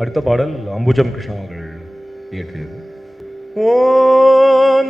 அடுத்த பாடல் அம்புஜம் கிருஷ்ணா அவர்கள் இயற்றியது. ஓ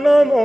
நமோ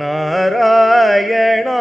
நாராயணா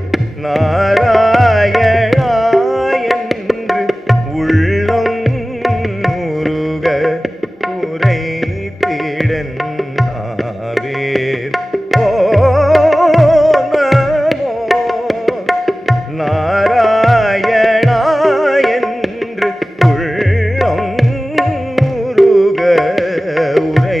உரை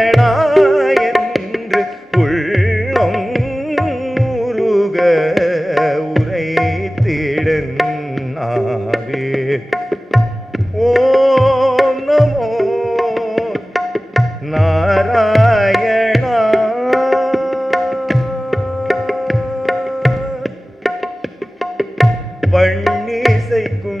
பன்னிசைக்கும்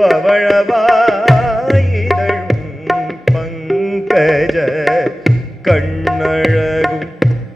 பவழவாயிதழும் பங்கஜ கண்ணழகும்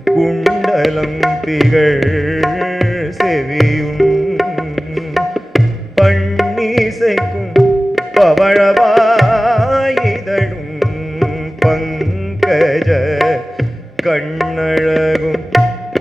குண்டலம் திகழ் செவியும் பன்னிசைக்கும் பவழவாயிதழும் பங்கஜ கண்ணழகும்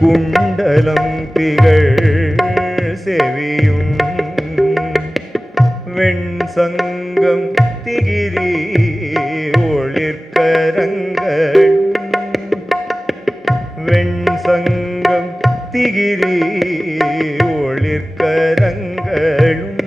குண்டலம் திகழ் செவியும் சங்கம் திகிரி ஒளிர்கரங்கள் வெண் சங்கம் திகிரி ஒளிர்கரங்களும்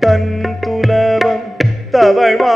தன் துலவம் தவழ்வா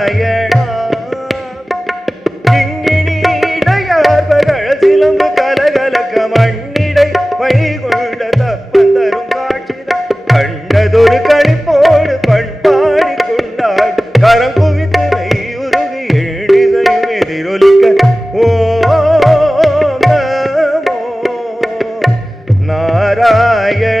நாராயண